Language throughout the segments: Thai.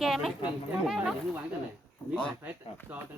แกไหมได้เนาะ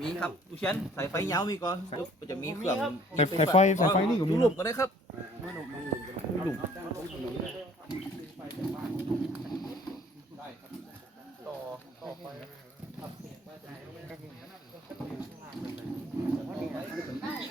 มีครับผู้เชี่ยนสายไฟยาวมีก่อนก็จะมีเครื่องสายสายไฟสายไฟนี่ก็มีหลุมก็ได้ครับ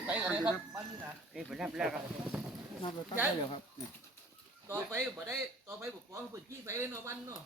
ไปกันเลยครับบ้านนี้นะนี่เป็นรับแรกครับย้าย ต่อไปบ่ได้ต่อไปบอกว่าเปิดขี้ไฟเลยเนาะบ้านเนาะ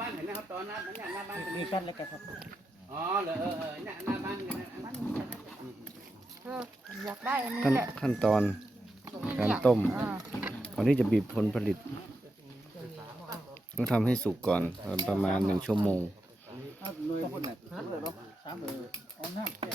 บ้านเห็นนะครับตอนนั้นเนี่ยหน้าบ้านมีกันแล้วกันครับอ๋อเหรอเออเออเนี่ยหน้าบ้านกันนะบ้านเอออยากได้อันนี้ขั้นแหละขั้นตอนการต้มอ่าก่อนที่จะบีบผลผลิต ต้องทำให้สุกก่อนประมาณหนึ่งชั่วโมงใคร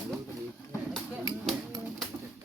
ถูก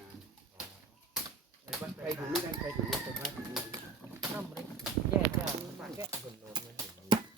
ไม่ได้ใครถูกไม่ได้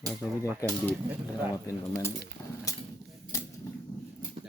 เราจะวิธีการบีบให้ออกมาเป็นประมาณนี้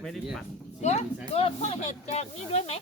ไม่ได้ปั่นตัวตัวพ่อเห็ดจากนี่ด้วยไหม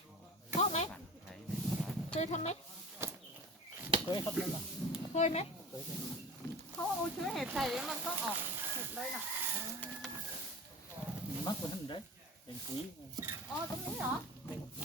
พ่อไหมเคยทำไหมเคยครับเคยไหมเขาเอาเชื้อเห็ดใส่แล้วมันก็ออกเห็ดเลยนะมักกว่านั้นได้เป็นปุ๋ยอ๋อตรงนี้เหรอ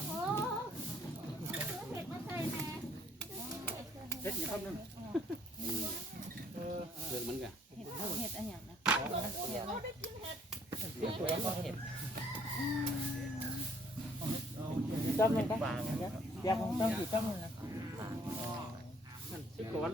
โอ้เอาเชื้อเห็ดมาใส่แน่ เซ็ตอย่างครับนั่นเรื่องมันกันเห็ดอะไรอย่างนะโอ้ได้กินเห็ดสวยก็เห็นต้มเลยครับยาของต้มอยู่ต้มเลยนะสิบกว่าวัน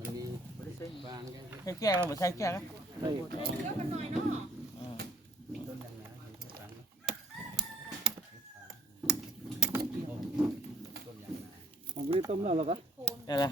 มันมีบางกันใช้แก้วไม่ใช้แก้วครับเยอะกันหน่อยเนาะ ไม่ได้ต้มแล้วหรอครับนี่แหละ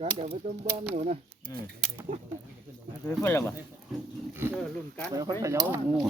การเดี๋ยวไปต้มบ้านอยู่นะอืมคือเพื่อนเราบ่ไปค่อยขยับงู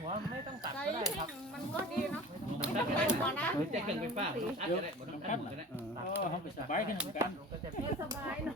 หัวไม่ต้องตัดใจก็ได้ครับมันก็ดีเนาะไม่ต้องใส่หัวนะจะเครื่องไฟฟ้าอัดก็ได้บ่ต้องอัดก็ได้อ๋อเขาไปสบายขึ้นเหมือนกันเออสบายเนาะ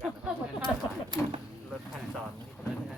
รถขั้นตอน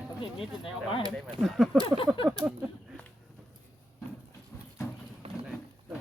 เขาเห็นนี้ที่ไหนเอาไว้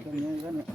ตรงนี้ก็เนี่ย